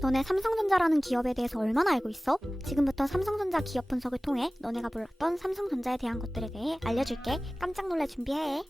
너네 삼성전자라는 기업에 대해서 얼마나 알고 있어? 지금부터 삼성전자 기업 분석을 통해 너네가 몰랐던 삼성전자에 대한 것들에 대해 알려줄게. 깜짝 놀랄 준비해.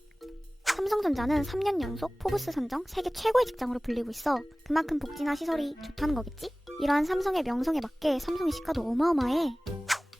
삼성전자는 3년 연속 포브스 선정 세계 최고의 직장으로 불리고 있어. 그만큼 복지나 시설이 좋다는 거겠지? 이러한 삼성의 명성에 맞게 삼성의 시가도 어마어마해.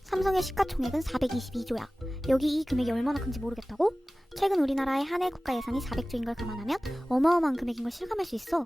삼성의 시가총액은 422조야. 여기 이 금액이 얼마나 큰지 모르겠다고? 최근 우리나라의 한해 국가 예산이 400조인 걸 감안하면 어마어마한 금액인 걸 실감할 수 있어.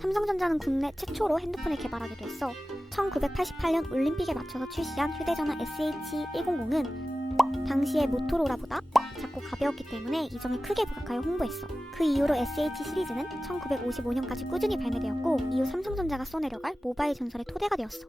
삼성전자는 국내 최초로 핸드폰을 개발하기도 했어. 1988년 올림픽에 맞춰서 출시한 휴대전화 SH100은 당시의 모토로라보다 작고 가벼웠기 때문에 이점을 크게 부각하여 홍보했어. 그 이후로 SH 시리즈는 1955년까지 꾸준히 발매되었고 이후 삼성전자가 써내려갈 모바일 전설의 토대가 되었어.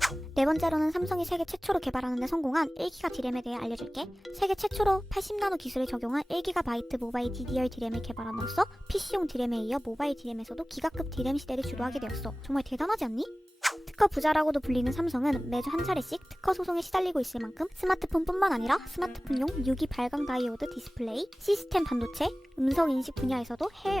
네 번째로는 삼성이 세계 최초로 개발하는 데 성공한 1기가 디램에 대해 알려줄게. 세계 최초로 80나노 기술을 적용한 1GB 모바일 DDR 디램을 개발함으로써 PC용 디램에 이어 모바일 디램에서도 기가급 디램 시대를 주도하게 되었어. 정말 대단하지 않니? 특허 부자라고도 불리는 삼성은 매주 한 차례씩 특허 소송에 시달리고 있을 만큼 스마트폰뿐만 아니라 스마트폰용 유기 발광 다이오드 디스플레이, 시스템 반도체, 음성 인식 분야에서도 해외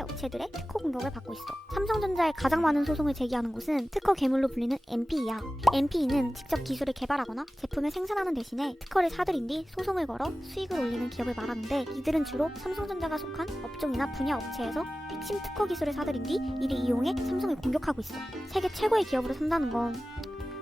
업체들의 특허 공격을 받고 있어. 삼성전자에 가장 많은 소송을 제기하는 곳은 특허 괴물로 불리는 MPE야. MPE는 직접 기술을 개발하거나 제품을 생산하는 대신에 특허를 사들인 뒤 소송을 걸어 수익을 올리는 기업을 말하는데 이들은 주로 삼성전자가 속한 업종이나 분야 업체에서 핵심 특허 기술을 사들인 뒤 이를 이용해 삼성을 공격하고 있어. 세계 최고의 기업으로 산다는 건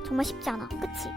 정말 쉽지 않아. 그치?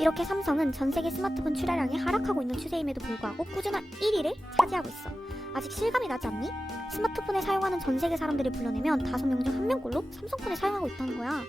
이렇게 삼성은 전 세계 스마트폰 출하량이 하락하고 있는 추세임에도 불구하고 꾸준한 1위를 차지하고 있어. 아직 실감이 나지 않니? 스마트폰을 사용하는 전 세계 사람들을 불러내면 5명 중 1명꼴로 삼성폰을 사용하고 있다는 거야.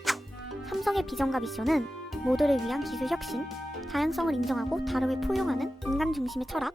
삼성의 비전과 미션은 모두를 위한 기술 혁신, 다양성을 인정하고 다름을 포용하는 인간 중심의 철학,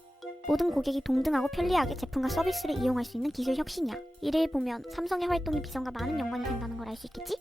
모든 고객이 동등하고 편리하게 제품과 서비스를 이용할 수 있는 기술 혁신이야. 이를 보면 삼성의 활동이 비전과 많은 연관이 된다는 걸 알 수 있겠지?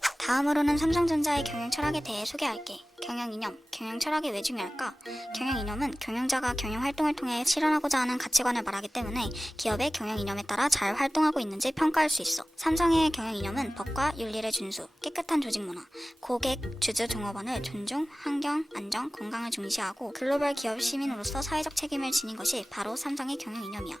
다음으로는 삼성전자의 경영 철학에 대해 소개할게. 경영 이념, 경영 철학이 왜 중요할까? 경영 이념은 경영자가 경영 활동을 통해 실현하고자 하는 가치관을 말하기 때문에 기업의 경영 이념에 따라 잘 활동하고 있는지 평가할 수 있어. 삼성의 경영 이념은 법과 윤리를 준수, 깨끗한 조직 문화, 고객, 주주 종업원을 존중, 환경, 안정, 건강을 중시하고 글로벌 기업 시민으로서 사회적 책임을 지닌 것이 바로 삼성의 경영 이념이야.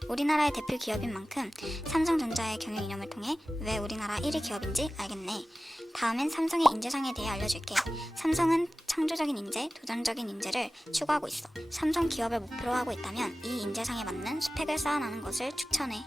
우리나라의 대표 기업인 만큼 삼성전자의 경영 이념을 통해 왜 우리나라 1위 기업인지 알겠네. 다음엔 삼성의 인재상에 대해 알려줄게. 삼성은 창조적인 인재, 도전적인 인재를 추구하고 있어. 삼성 기업을 목표로 하고 있다면 이 인재상에 맞는 스펙을 쌓아나는 것을 추천해.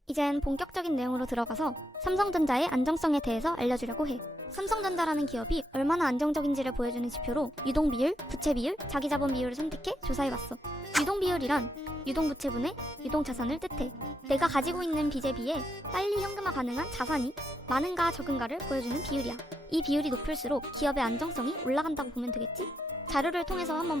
이젠 본격적인 내용으로 들어가서 삼성전자의 안정성에 대해서 알려주려고 해. 삼성전자라는 기업이 얼마나 안정적인지를 보여주는 지표로 유동 비율, 부채 비율, 자기 자본 비율을 선택해 조사해봤어. 유동 비율이란 유동 부채분의 유동 자산을 뜻해. 내가 가지고 있는 빚에 비해 빨리 현금화 가능한 자산이 많은가 적은가를 보여주는 비율이야. 이 비율이 높을수록 기업의 안정성이 올라간다고 보면 되겠지? 자료를 통해서 한번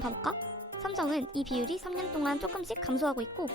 봐볼까? 삼성은 이 비율이 3년 동안 조금씩 감소하고 있고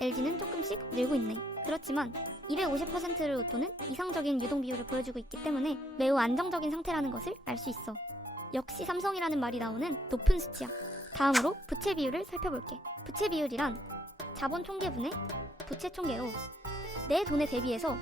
LG는 조금씩 늘고 있네. 그렇지만 250%를 웃도는 이상적인 유동 비율을 보여주고 있기 때문에 매우 안정적인 상태라는 것을 알 수 있어. 역시 삼성이라는 말이 나오는 높은 수치야. 다음으로 부채 비율을 살펴볼게. 부채 비율이란 자본 총계분의 부채 총계로 내 돈에 대비해서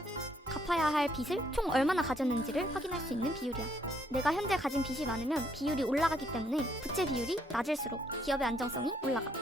갚아야 할 빚을 총 얼마나 가졌는지를 확인할 수 있는 비율이야. 내가 현재 가진 빚이 많으면 비율이 올라가기 때문에 부채 비율이 낮을수록 기업의 안정성이 올라가.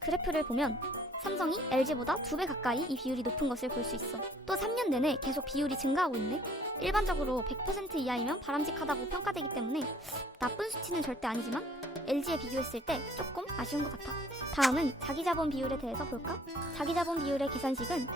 그래프를 보면 삼성이 LG보다 두배 가까이 이 비율이 높은 것을 볼 수 있어. 또 3년 내내 계속 비율이 증가하고 있네. 일반적으로 100% 이하이면 바람직하다고 평가되기 때문에 나쁜 수치는 절대 아니지만 LG에 비교했을 때 조금 아쉬운 것 같아. 다음은 자기자본 비율에 대해서 볼까? 자기자본 비율의 계산식은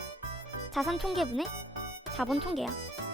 자산 총계분의 자본 총계야.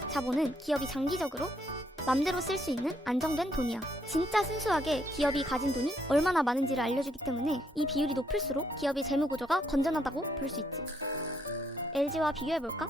자본은 기업이 장기적으로 맘대로 쓸 수 있는 안정된 돈이야. 진짜 순수하게 기업이 가진 돈이 얼마나 많은지를 알려주기 때문에 이 비율이 높을수록 기업의 재무 구조가 건전하다고 볼 수 있지. LG와 비교해볼까?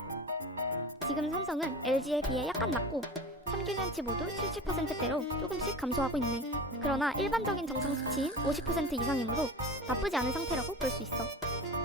지금 삼성은 LG에 비해 약간 낮고 3개년치 모두 70%대로 조금씩 감소하고 있네. 그러나 일반적인 정상 수치인 50% 이상이므로 나쁘지 않은 상태라고 볼 수 있어.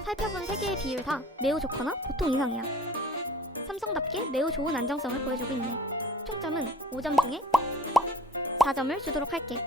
살펴본 세 개의 비율 다 매우 좋거나 보통 이상이야. 삼성답게 매우 좋은 안정성을 보여주고 있네. 총점은 5점 중에 4점을 주도록 할게.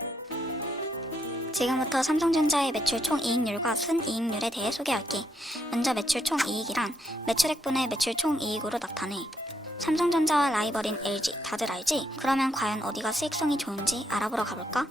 지금부터 삼성전자의 매출 총 이익률과 순이익률에 대해 소개할게. 먼저 매출 총 이익이란 매출액분의 매출 총 이익으로 나타내. 삼성전자와 라이벌인 LG 다들 알지? 그러면 과연 어디가 수익성이 좋은지 알아보러 가볼까?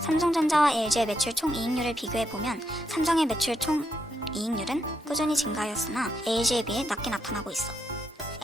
삼성전자와 LG의 매출 총 이익률을 비교해 보면 삼성의 매출 총 이익률은 꾸준히 증가하였으나 LG에 비해 낮게 나타나고 있어.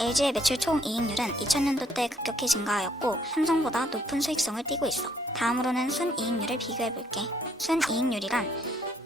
LG의 매출 총 이익률은 2000년도 때 급격히 증가하였고 삼성보다 높은 수익성을 띠고 있어. 다음으로는 순이익률을 비교해볼게. 순이익률이란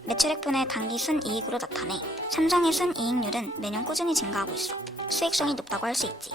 매출액분의 단기 순이익으로 나타내. 삼성의 순이익률은 매년 꾸준히 증가하고 있어. 수익성이 높다고 할 수 있지.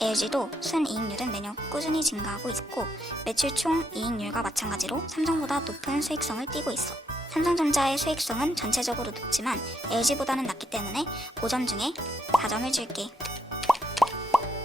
LG도 순이익률은 매년 꾸준히 증가하고 있고 매출 총 이익률과 마찬가지로 삼성보다 높은 수익성을 띠고 있어. 삼성전자의 수익성은 전체적으로 높지만 LG보다는 낮기 때문에 5점 중에 4점을 줄게.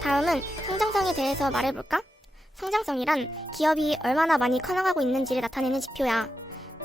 다음은 성장성에 대해서 말해볼까? 성장성이란 기업이 얼마나 많이 커나가고 있는지를 나타내는 지표야.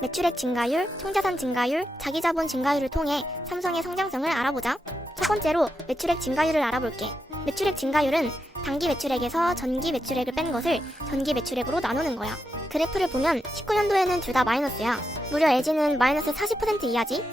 매출액 증가율, 총자산 증가율, 자기자본 증가율을 통해 삼성의 성장성을 알아보자. 첫 번째로 매출액 증가율을 알아볼게. 매출액 증가율은 단기 매출액에서 전기 매출액을 뺀 것을 전기 매출액으로 나누는 거야. 그래프를 보면 19년도에는 둘 다 마이너스야. 무려 LG는 마이너스 40% 이하지.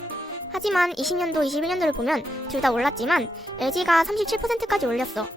하지만 20년도, 21년도를 보면 둘 다 올랐지만 LG가 37%까지 올렸어.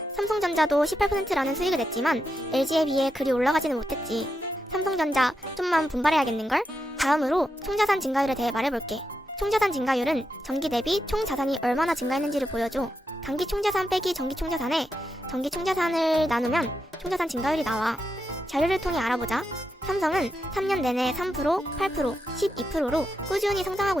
삼성전자도 18%라는 수익을 냈지만 LG에 비해 그리 올라가지는 못했지. 삼성전자 좀만 분발해야겠는걸? 다음으로 총자산 증가율에 대해 말해볼게. 총자산 증가율은 전기 대비 총 자산이 얼마나 증가했는지를 보여줘. 단기 총자산 빼기 전기 총자산에 전기 총자산을 나누면 총자산 증가율이 나와. 자료를 통해 알아보자. 삼성은 3년 내내 3%, 8%, 12%로 꾸준히 성장하고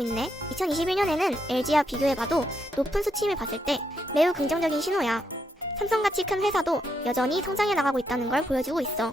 있네. 2021년에는 LG와 비교해봐도 높은 수치임을 봤을 때 매우 긍정적인 신호야. 삼성같이 큰 회사도 여전히 성장해 나가고 있다는 걸 보여주고 있어.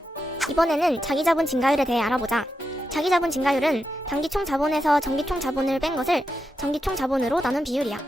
이번에는 자기 자본 증가율에 대해 알아보자. 자기 자본 증가율은 단기 총 자본에서 정기 총 자본을 뺀 것을 정기 총 자본으로 나눈 비율이야.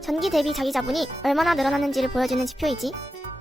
전기 대비 자기 자본이 얼마나 늘어났는지를 보여주는 지표이지.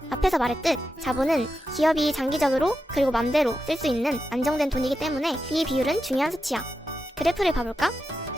앞에서 말했듯 자본은 기업이 장기적으로 그리고 맘대로 쓸 수 있는 안정된 돈이기 때문에 이 비율은 중요한 수치야. 그래프를 봐볼까?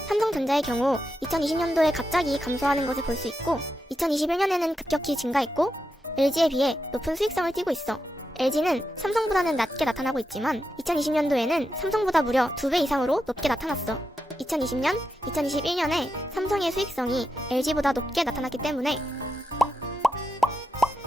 삼성전자의 경우 2020년도에 갑자기 감소하는 것을 볼 수 있고 2021년에는 급격히 증가했고 LG에 비해 높은 수익성을 띠고 있어. LG는 삼성보다는 낮게 나타나고 있지만 2020년도에는 삼성보다 무려 2배 이상으로 높게 나타났어. 2020년, 2021년에 삼성의 수익성이 LG보다 높게 나타났기 때문에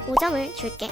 5점을 줄게.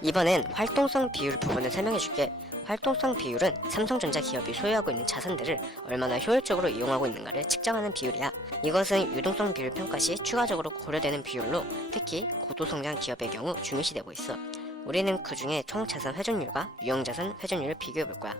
이번엔 활동성 비율 부분을 설명해 줄게. 활동성 비율은 삼성전자 기업이 소유하고 있는 자산들을 얼마나 효율적으로 이용하고 있는가를 측정하는 비율이야. 이것은 유동성 비율 평가 시 추가적으로 고려되는 비율로 특히 고도성장 기업의 경우 중요시되고 있어. 우리는 그 중에 총 자산 회전율과 유형 자산 회전율을 비교해 볼 거야.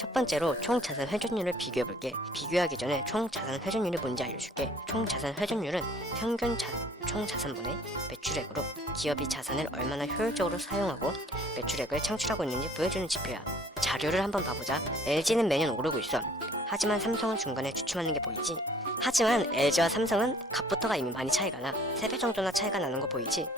첫 번째로 총 자산 회전율을 비교해 볼게. 비교하기 전에 총 자산 회전율이 뭔지 알려줄게. 총 자산 회전율은 평균 자, 총 자산분의 매출액으로 기업이 자산을 얼마나 효율적으로 사용하고 매출액을 창출하고 있는지 보여주는 지표야. 자료를 한번 봐보자. LG는 매년 오르고 있어. 하지만 삼성은 중간에 주춤하는 게 보이지? 하지만 LG와 삼성은 값부터가 이미 많이 차이가 나. 3배 정도나 차이가 나는 거 보이지?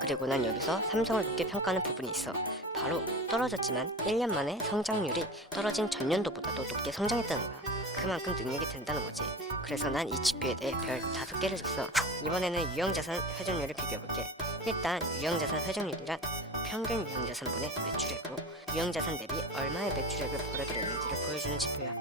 그리고 난 여기서 삼성을 높게 평가하는 부분이 있어. 바로 떨어졌지만 1년 만에 성장률이 떨어진 전년도보다도 높게 성장했다는 거야. 그만큼 능력이 된다는 거지. 그래서 난 이 지표에 대해 별 5개를 줬어. 이번에는 유형자산 회전율을 비교해볼게. 일단 유형자산 회전율이란 평균 유형자산분의 매출액으로 유형자산 대비 얼마의 매출액을 벌어들였는지를 보여주는 지표야.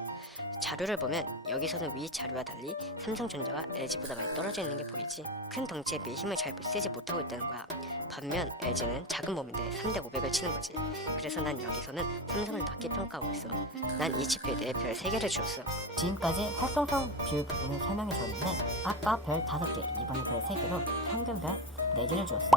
자료를 보면 여기서는 위 자료와 달리 삼성전자가 LG보다 많이 떨어져 있는 게 보이지? 큰 덩치에 비해 힘을 잘 쓰지 못하고 있다는 거야. 반면 LG는 작은 몸인데 3대 500을 치는 거지. 그래서 난 여기서는 삼성을 낮게 평가하고 있어. 난이 지표에 대해 별 3개를 주었어. 지금까지 활동성 비율 부분을 설명해 줬는데 아까 별 5개, 이번에 별 3개로 평균 별 4개를 주었어.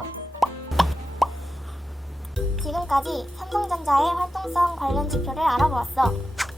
지금까지 삼성전자의 활동성 관련 지표를 알아보았어.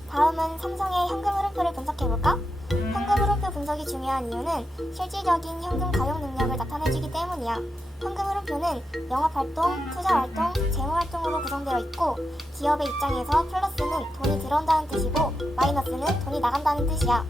다음은 삼성의 현금 흐름표를 분석해볼까? 현금 흐름표 분석이 중요한 이유는 실질적인 현금 가용 능력을 나타내주기 때문이야. 현금 흐름표는 영업활동, 투자활동, 재무활동으로 구성되어 있고 기업의 입장에서 플러스는 돈이 들어온다는 뜻이고 마이너스는 돈이 나간다는 뜻이야.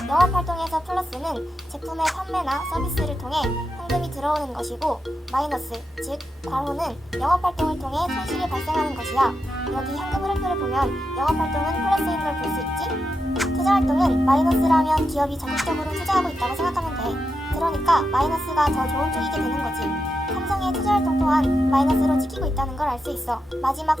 영업 활동에서 플러스는 제품의 판매나 서비스를 통해 현금이 들어오는 것이고 마이너스, 즉 과로는 영업 활동을 통해 손실이 발생하는 것이야. 여기 현금 흐름표를 보면 영업 활동은 플러스인 걸 볼 수 있지? 투자 활동은 마이너스라면 기업이 적극적으로 투자하고 있다고 생각하면 돼. 그러니까 마이너스가 더 좋은 쪽이게 되는 거지. 삼성의 투자활동 또한 마이너스로 찍히고 있다는 걸 알 수 있어. 마지막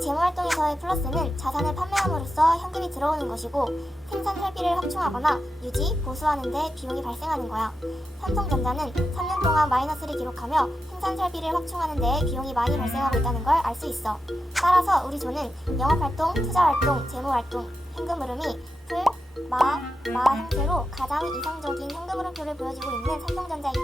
재무활동에서의 플러스는 자산을 판매함으로써 현금이 들어오는 것이고 생산 설비를 확충하거나 유지, 보수하는 데 비용이 발생하는 거야. 삼성전자는 3년 동안 마이너스를 기록하며 생산 설비를 확충하는 데 비용이 많이 발생하고 있다는 걸 알 수 있어. 따라서 우리 조는 영업활동, 투자활동, 재무활동, 현금 흐름이 풀, 마, 마 형태로 가장 이상적인 현금 흐름표를 보여주고 있는 삼성전자이기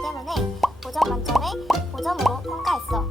때문에 5점 만점에 5점으로 평가했어.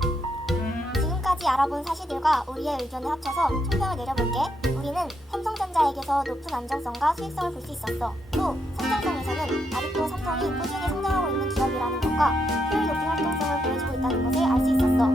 지금까지 알아본 사실들과 우리의 의견을 합쳐서 총평을 내려볼게. 우리는 삼성전자에게서 높은 안정성과 수익성을 볼 수 있었어. 또 성장성에서는 아직도 삼성이 꾸준히 성장하고 있는 기업이라는 것과 효율 높은 활동성을 보여주고 있다는 것을 알 수 있었어.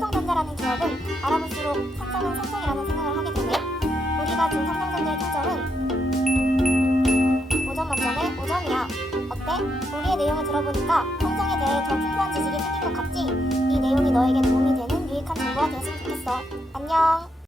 삼성전자라는 기업은 알아볼수록 삼성은 삼성이라는 생각 5점이야. 어때? 우리의 내용을 들어보니까 삼성에 대해 더 풍부한 지식이 생긴 것 같지? 이 내용이 너에게 도움이 되는 유익한 정보가 되었으면 좋겠어. 안녕.